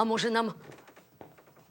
А може нам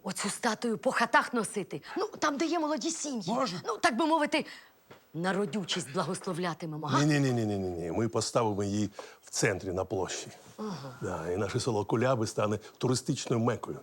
оцю статую по хатах носити? Ну, там, де є молоді сім'ї. Можна. Ну, так би мовити, на родючість благословлятимемо. Га? Ні, ні, ні, ні, ні, ні, ні. Ми поставимо її в центрі на площі. Да, і наше село Куляби стане туристичною мекою.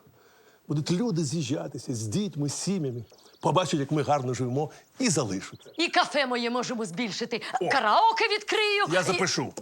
Будуть люди з'їжджатися з дітьми, з сім'ями, побачать, як ми гарно живемо, і залишаться. І кафе моє можемо збільшити. Караоке відкрию. Я І- запишу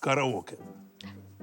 караоке.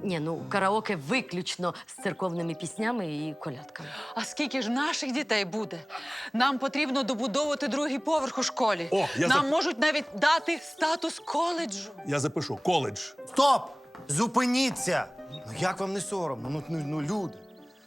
Ні, ну караоке виключно з церковними піснями і колядками. А скільки ж наших дітей буде? Нам потрібно добудовувати другий поверх у школі. О, я Нам зап- можуть навіть дати статус коледжу. Я запишу коледж. Стоп! Зупиніться! Ну як вам не соромно? Ну, ну, ну люди.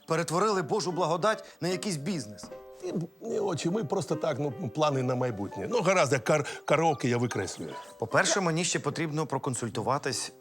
Перетворили Божу благодать на якийсь бізнес. І, ні, очі, ми просто так, ну, плани на майбутнє. Ну, гаразд, як кар- караоке я викреслюю. По-перше, мені ще потрібно проконсультуватись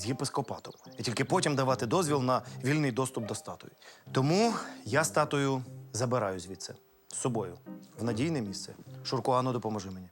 з єпископатом. І тільки потім давати дозвіл на вільний доступ до статуї. Тому я статую забираю звідси з собою в надійне місце. Шурко, ану, допоможи мені.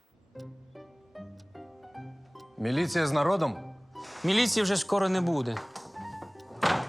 Міліція з народом? Міліції вже скоро не буде.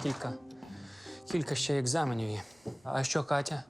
Кілька. Кілька ще екзаменів є. А що, Катя?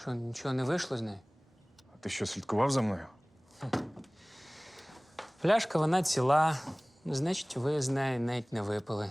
Що, нічого не вийшло з нею? А ти що, слідкував за мною? Пляшка вона ціла, значить, ви з нею навіть не випили.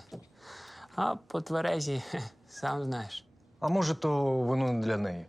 А по тверезі, хе, сам знаєш. А може, то воно не для неї.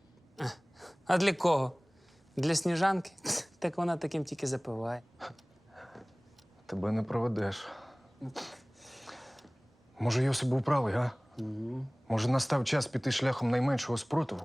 А для кого? Для сніжанки? Так вона таким тільки запиває. Тебе не проведеш. Може, Йосип був правий, га? Може, настав час піти шляхом найменшого спротиву?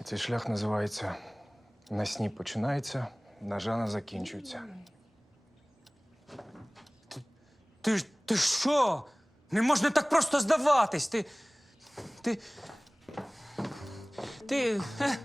І цей шлях називається на сні починається, на жана закінчується. Ти ти що? Не можна так просто здаватись. Ти. Ти. Ти. е,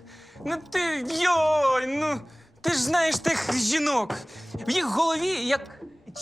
Ну ти. Йой! Ну. Ти ж знаєш тих жінок. В їх голові як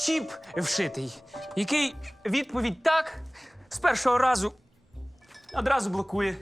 чіп вшитий, який відповідь так з першого разу одразу блокує.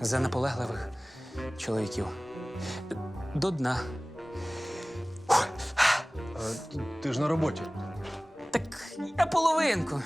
За наполегливих чоловіків. До дна. Ти ж на роботі. Так я половинку.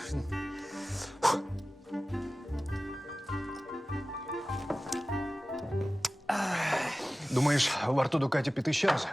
Думаєш, варто до Каті піти ще раз?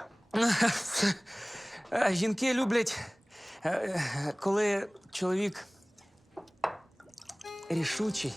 Е, Жінки люблять, е, е, коли чоловік рішучий.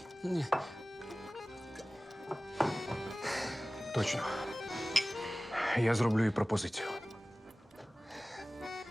Точно. Я зроблю їй пропозицію.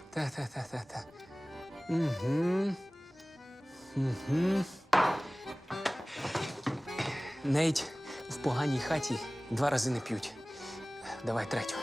Та-та-та-та-та. Угу. Угу. Навіть в поганій хаті два рази не п'ють. Давай третю.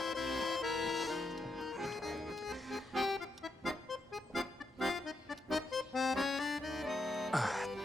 А,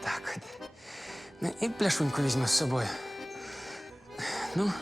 так. Ну, і пляшуньку візьму з собою. Ну,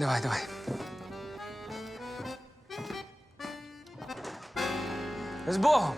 давай, давай. З Богом!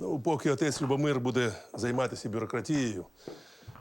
Ну, поки отець Любомир буде займатися бюрократією,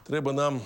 треба нам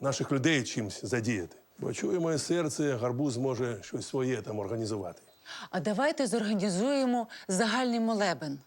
наших людей чимось задіяти. Бо чує моє серце, гарбуз може щось своє там організувати. А давайте зорганізуємо загальний молебен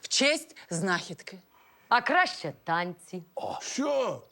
в честь знахідки. А краще танці. Що?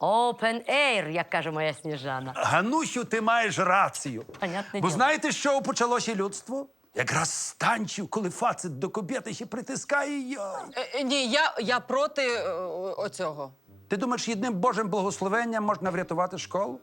Open air, як каже моя сніжана. Ганусю, ти маєш рацію. Понятне Бо діло. знаєте, з чого почалося людство? Якраз з танців, коли фацит до кобєти ще притискає. Йой. Е, е, ні, я, я проти е, оцього. Ти думаєш, єдним Божим благословенням можна врятувати школу?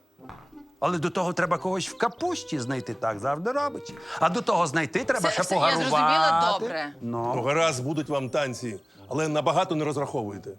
Але до того треба когось в капусті знайти, так завжди робить. А до того знайти треба Все- ще все, я погарувати. зрозуміла, добре. Ну, Ну. гаразд, будуть вам танці, але набагато не розраховуйте.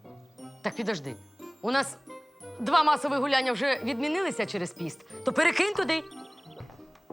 Так підожди. У нас два масові гуляння вже відмінилися через піст, то перекинь туди.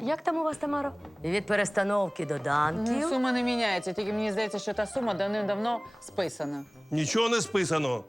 Як там у вас, Тамара? Від перестановки до Ну, данків. сума не міняється, тільки мені здається, що та сума давним-давно списана. Нічого не списано.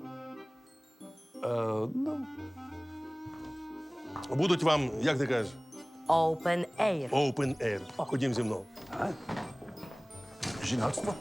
Е, ну, Будуть вам, як ти кажеш, Open air. open air. Ходім зі мною. жіноцтво.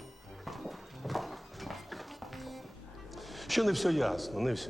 Ще не все ясно, не все.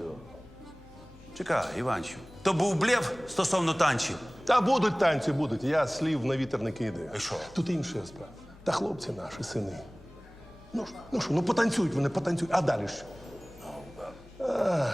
Чекай, Іванчу. То був блєв стосовно танців. Та будуть танці, будуть. Я слів на вітер не кидаю. І що? Тут інша справа. Та хлопці наші, сини. Ну ж, ну що, ну потанцюють вони, потанцюють. А далі що? А,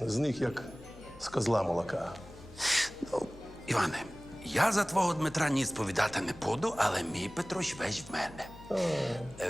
з них як з козла молока. Ну, Іване, я за твого Дмитра ні сповідати не буду, але мій Петрович весь в мене.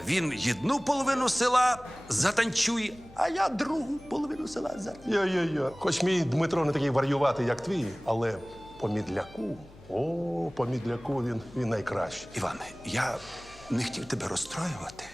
Він одну половину села затанцює, а я другу половину села за. Йо-йо-йо. Хоч мій Дмитро не такий варюватий, як твій, але по мідляку, о, по мідляку він, він найкращий. Іване, я не хотів тебе розстроювати,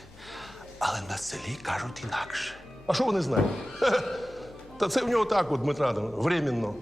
але на селі кажуть інакше. А що вони знають? Та це в нього так, от, Дмитра, временно.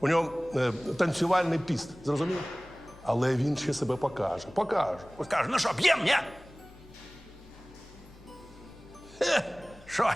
У нього е, танцювальний піст, зрозумів? Але він ще себе покаже. Покаже. Каже, ну що, б'єм, ні? Хе, Що?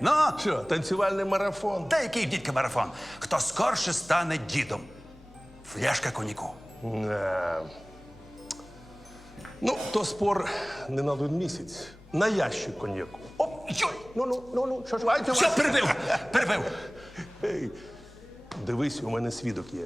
Ну, Що, танцювальний марафон? та який дідька марафон? Хто скорше стане дідом? Фляшка коньяку. Е, Ну, то спор не на один місяць. На ящик коньяку. О, йой! Ну, ну, ну, ну, що ж, вайте, Все, перебив! Перебив! Ей, дивись, у мене свідок є.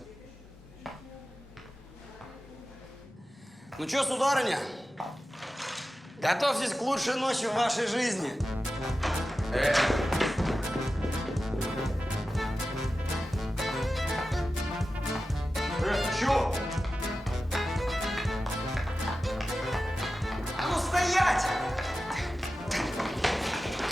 Ну что, сударыня, готовьтесь к лучшей ночи в вашей жизни. Що?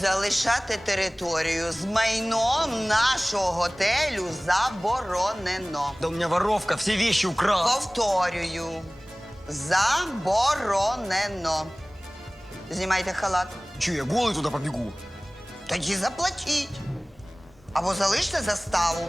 Залишати територію з майном нашого готелю заборонено. Да у меня воровка все вещи украла. Повторюю, заборонено. Знімайте халат. Че, я голый туда побегу? Тоді заплатіть. Або залиште заставу.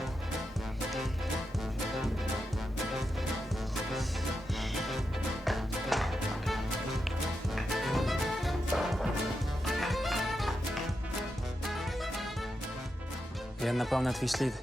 Я напав на твій слід.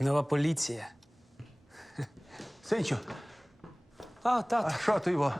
Нова поліція. Синчо, А, тато. а що ти його?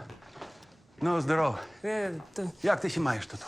Ну, здоров. Е, то- Як ти ще маєш тут?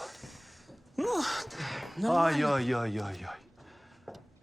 ну, Ой-ой-ой-ой-ой.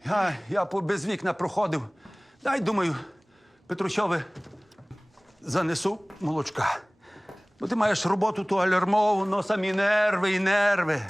Я, я по без вікна проходив. Дай, думаю, Петручове занесу молочка. Бо ти маєш роботу ту алярмову, но самі нерви і нерви.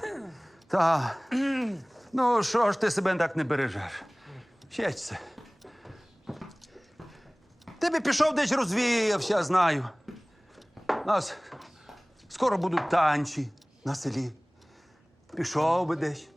Та. Ну, що ж ти себе так не бережеш? Щастя. Ти би пішов десь розвіявся, знаю. Нас скоро будуть танці на селі. Пішов би десь,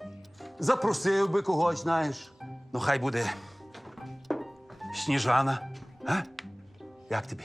запросив би когось, знаєш. Ну, хай буде Сніжана. А? Як тобі?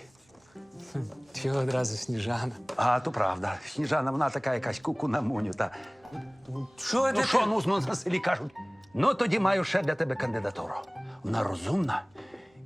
чого одразу сніжана. А, то правда. Сніжана, вона така якась куку на муню. Та. Що Ну що, ну, ну, на селі кажуть. Ну, тоді маю ще для тебе кандидатуру. Вона розумна.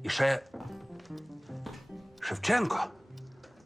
І ще Шевченко.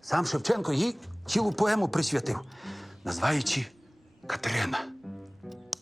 Сам Шевченко їй цілу поему присвятив, називаючи Катерина.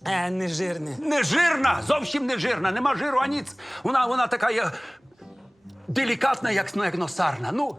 Е, не жирне. Не жирна, зовсім не жирна, нема жиру аніц. Вона, вона така є делікатна, як, ну, як носарна. Ну,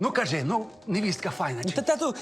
ну кажи, ну, невістка файна. Чи? Та тато,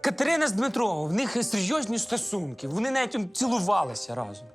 Катерина з Дмитром, в них серйозні стосунки. Вони навіть цілувалися разом.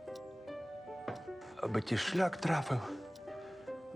Аби ті шлях трафив,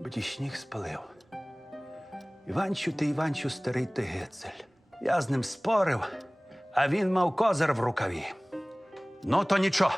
аби ті сніг спалив. Іванчу ти Іванчу старий ти гецель. Я з ним спорив, а він мав козир в рукаві. Ну, то нічого.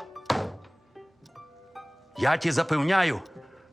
Я ті запевняю,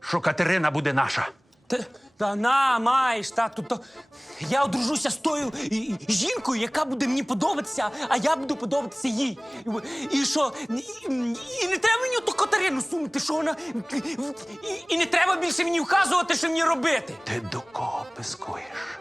що Катерина буде наша. Та, та на, маєш, тату, то я одружуся з тою і- і- жінкою, яка буде мені подобатися, а я буду подобатися їй. І, і що, і, і не треба мені ту Катерину сунути, що вона. І, і не треба більше мені вказувати, що мені робити. Ти до кого пискуєш?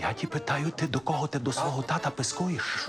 Я ті питаю, ти до кого ти до свого тата пискуєш?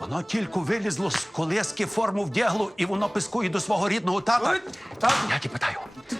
Воно тільки вилізло з колески, форму вдягло, і воно пискує до свого рідного тата. Ой, тату. Я ті питаю. Ти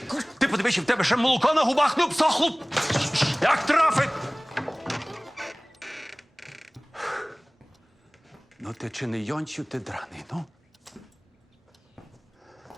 подивись, в тебе ще молоко на губах не обсохло. Як трафить? Ну, ти чи не йончив, ти драний, ну?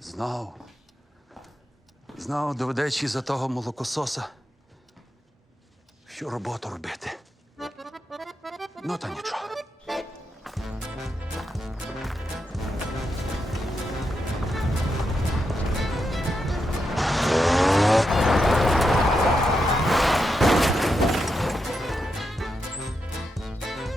Знов. Знов доведеться за того молокососа всю роботу робити. Ну, та нічого.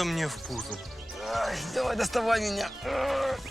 Надо мне в пузо. Давай, доставай меня.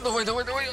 Давай, давай, давай.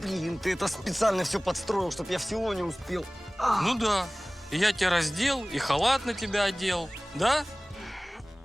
Блин, ты это специально все подстроил, чтобы я всего не успел. Ну да. И я тебя раздел, и халат на тебя одел. Да?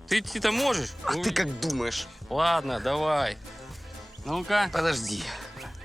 Ты идти-то можешь? А Ну, ты как думаешь? Ладно, давай. Ну-ка, Подожди.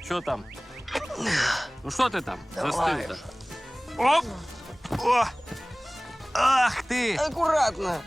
что там? Ну что ты там? Застыл-то. Оп! О! Ах ты! Аккуратно.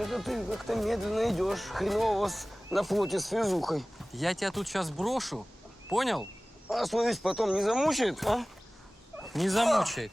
Что-то ты как-то медленно идешь. Хреново вас на флоте с физухой. Я тебя тут сейчас брошу. Понял? А совесть потом не замучает, а? Не замучай.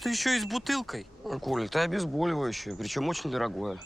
Ты еще и с бутылкой. Коля, это обезболивающее, причем очень дорогое.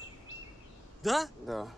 Да? Да.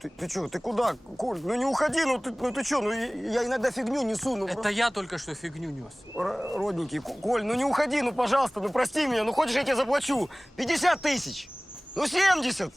Ты, ты что, ты куда, Коль? Ну не уходи, ну ты, ну ты что, ну я, иногда фигню несу, ну Это я только что фигню нес. Р- родненький, Ко- Коль, ну не уходи, ну пожалуйста, ну прости меня, ну хочешь я тебе заплачу? 50 тысяч, ну 70.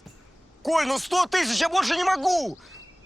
Коль, ну 100 тысяч, я больше не могу.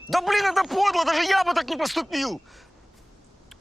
Да блин, это подло, даже я бы так не поступил.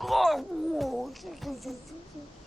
А, о,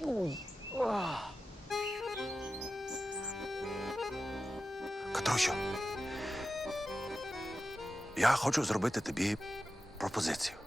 ой, а. Я хочу зробити тобі пропозицію.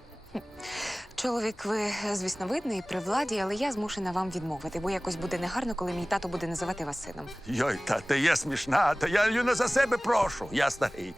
Чоловік, ви, звісно, видний при владі, але я змушена вам відмовити, бо якось буде негарно, коли мій тато буде називати вас сином. Йой, та ти є смішна, та я не за себе прошу. Я старий.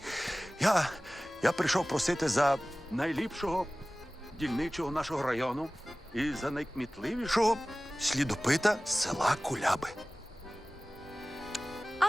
Я, я прийшов просити за найліпшого дільничого нашого району і за найкмітливішого слідопита з села Куляби. А,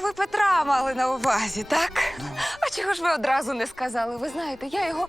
ви Петра мали на увазі, так? А чого ж ви одразу не сказали? Ви знаєте, я його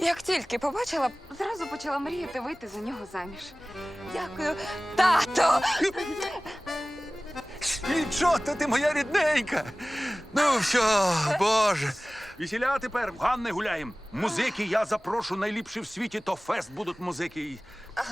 як тільки побачила, зразу почала мріяти вийти за нього заміж. Дякую, тато! Нічого, то ти моя рідненька. Ну, все, Боже. Весіля тепер в Ганни гуляємо. Музики я запрошу найліпші в світі, то фест будуть музики.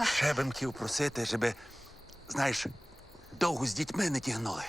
Ще б хотів просити, щоб, знаєш, довго з дітьми не тягнули.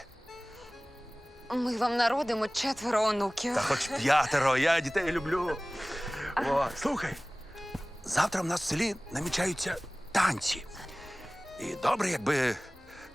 Ми вам народимо четверо онуків. Та хоч п'ятеро, я дітей люблю. О, слухай, завтра в нас в селі намічаються танці. І добре, якби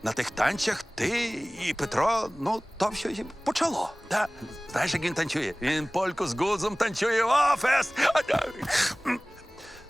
на тих танцях ти і Петро, ну, то все і почало. Да? Знаєш, як він танцює? Він польку з гузом танцює. О, фест!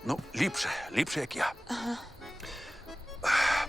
Ну, ліпше, ліпше, як я.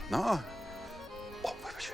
Ну. О, вибач.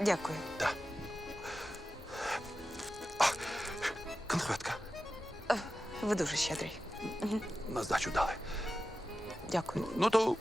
Дякую. Да. А, конфетка. Ви дуже щедрий. На здачу дали. Дякую. Ну то.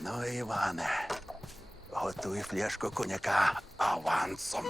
Ну, Іване, готуй фляжку коньяка авансом.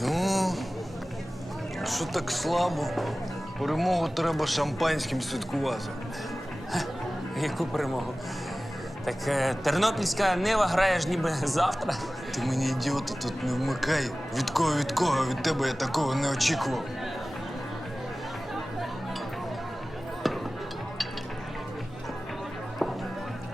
Ну, що так слабо? Перемогу треба шампанським святкувати. Яку перемогу? Так е, Тернопільська Нива грає ж ніби завтра. Ти мені ідіота тут не вмикай. Від кого від кого? Від тебе я такого не очікував.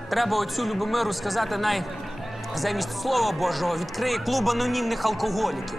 Треба оцю Любомиру сказати най замість слова Божого відкриє клуб анонімних алкоголіків.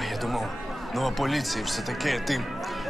А я думав, нова поліція і все таке. Ти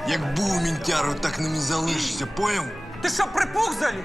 як був мінтярою, так ним і залишишся, поняв? Ти що, припух взагалі?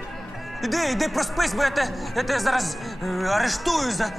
Іди, іди проспись, бо я те, я те зараз е, арештую за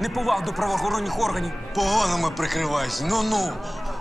неповагу до правоохоронних органів. Погонами прикривайся, ну-ну.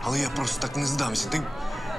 Але я просто так не здамся. Ти,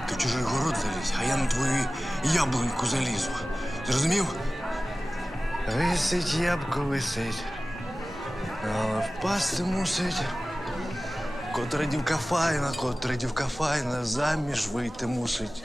ти в чужий город залізь, а я на твою яблуньку залізу. Зрозумів? Висить ябко висить. Але впасти мусить. Котра дівка файна, котра дівка файна, заміж вийти мусить.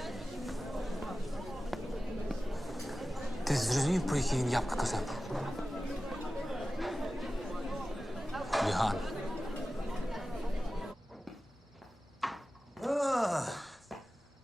Ти зрозумів, про який він ябка казав? Віган.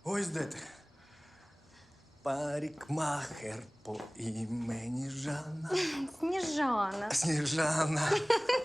Ось де ти. Парикмахер по імені Жанна. Сніжана. Сніжана,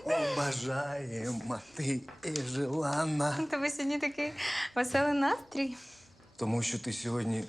обажаєма ти і желана. У тебе сьогодні такий веселий настрій. Тому що ти сьогодні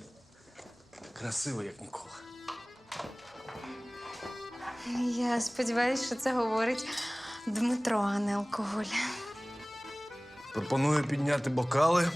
красива, як ніколи. Я сподіваюся, що це говорить Дмитро, а не алкоголь. Пропоную підняти бокали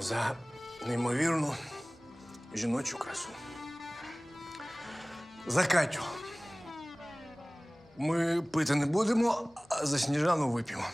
за неймовірну жіночу красу. За Катю. Ми пити не будемо, а за сніжану вип'ємо.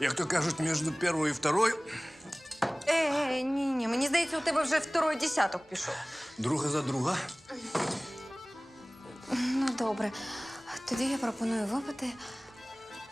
Як то кажуть, між першою і второю, Е, ні, ні, мені здається, у тебе вже второй десяток пішов. друга за друга. Ну, добре. Тоді я пропоную випити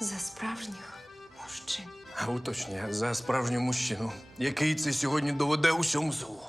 за справжніх мужчин. А уточнює, за справжню мужчину, який це сьогодні доведе усьому селу.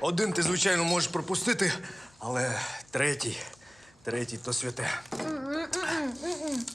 Один ти, звичайно, можеш пропустити, але третій, третій то святе.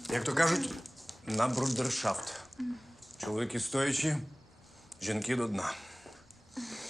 Як то кажуть, на брудершафт. Чоловіки стоячи, жінки до дна. Діма,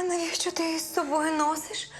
А навіщо ти її з собою носиш?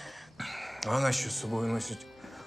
А вона що з собою носить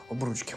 обручки?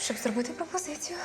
Щоб зробити пропозицію.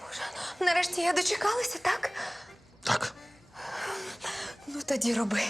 Боже, нарешті я дочекалася, так? Так. Ну тоді роби.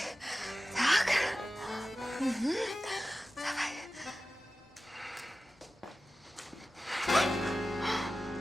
Так. Угу. Давай.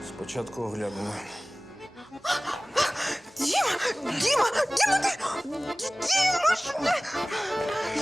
Спочатку оглядимо. Діма! Діма! Ти! Діма! що ти?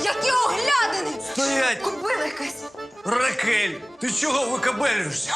Які оглядини! Стоять! Купила якась! Ракель! Ти чого викабелюєшся?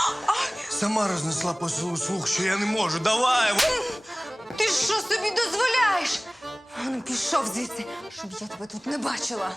Сама рознесла по селу слух, що я не можу. Давай! Ти що собі дозволяєш? А Ну, пішов звідси, щоб я тебе тут не бачила.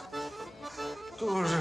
Тоже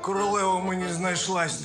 королева мені знайшлась.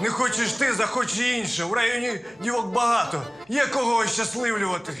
Не хочеш ти, захоче інше. В районі дівок багато. Є кого ощасливлювати.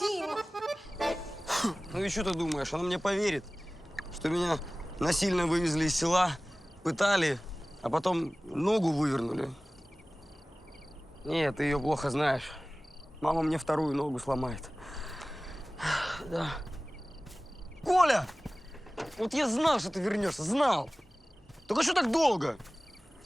Діма! Ну и что ты думаешь, она мне поверит, что меня насильно вывезли из села, пытали, а потом ногу вывернули? Нет, ты ее плохо знаешь. Мама мне вторую ногу сломает. Да. Коля! Вот я знал, что ты вернешься, знал. Только что так долго?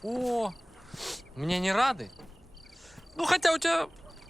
О, мне не рады? Ну, хотя у тебя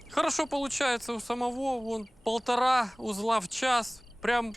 хорошо получается у самого, вон, полтора узла в час. Прям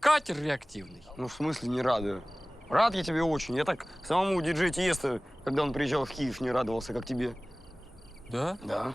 катер реактивный. Ну, в смысле не рады? Рад я тебе очень. Я так самому диджей Тиеста, когда он приезжал в Киев, не радовался, как тебе. Да? Да.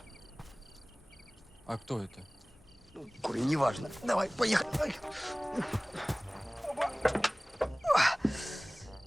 А кто это? Коля, неважно. Давай, поехали.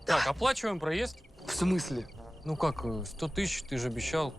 Так, оплачиваем проезд. В смысле? Ну как, э, 100 тысяч, ты же обещал.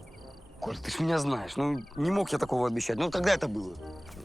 Коль, ты ж меня знаешь. Ну, не мог я такого обещать. Ну, когда это было?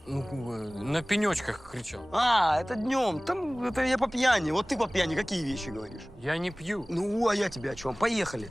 Ну, э, на пенечках кричал. А, это днем. Там, это я по пьяни. Вот ты по пьяни какие вещи говоришь? Я не пью. Ну, а я тебе о чем? Поехали.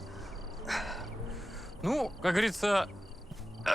Ну, как говорится, э,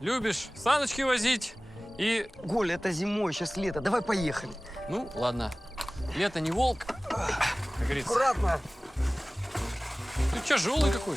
любишь саночки возить и... Коля, это зимой, сейчас лето. Давай поехали. Ну, ладно. Лето не волк, как говорится. Аккуратно. Ты тяжелый какой.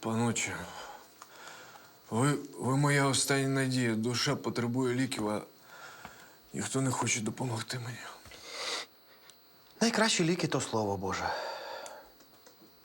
Паноче, ви, ви моя остання надія. Душа потребує ліків, а ніхто не хоче допомогти мені. Найкращі ліки то слово Боже.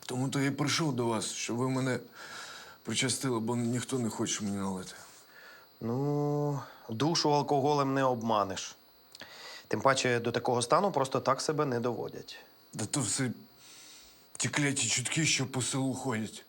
Тому то я й прийшов до вас, щоб ви мене причастили, бо ніхто не хоче мені налити. Ну, душу алкоголем не обманеш. Тим паче до такого стану просто так себе не доводять. Да то все ті кляті чутки, що по селу ходять.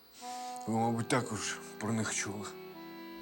Ви, мабуть, також про них чули.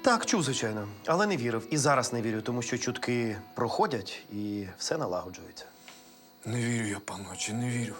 Так, чув, звичайно, але не вірив. І зараз не вірю, тому що чутки проходять і все налагоджується. Не вірю я, паноче, не вірю.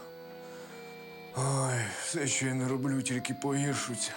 Ой, все, що я не роблю, тільки погіршується.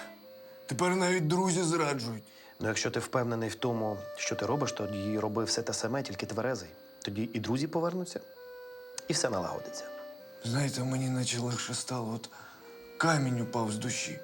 Тепер навіть друзі зраджують. Ну, якщо ти впевнений в тому, що ти робиш, тоді роби все те саме, тільки тверезий. Тоді і друзі повернуться, і все налагодиться. Знаєте, мені наче легше стало, от камінь упав з душі.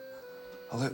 Але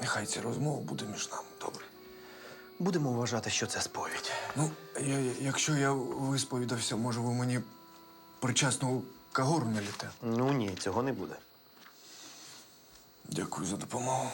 нехай ця розмова буде між нами, добре. Будемо вважати, що це сповідь. Ну, я, якщо я висповідався, може, ви мені причасну кагору наліте. Ну ні, цього не буде. Дякую за допомогу.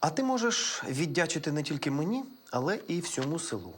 А ти можеш віддячити не тільки мені, але і всьому селу.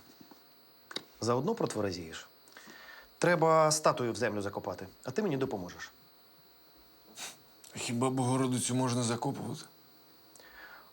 Заодно протверезієш. Треба статую в землю закопати, а ти мені допоможеш. Хіба Богородицю можна закопувати?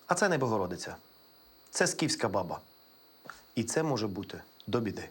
А це не Богородиця. Це скіфська баба. І це може бути до біди.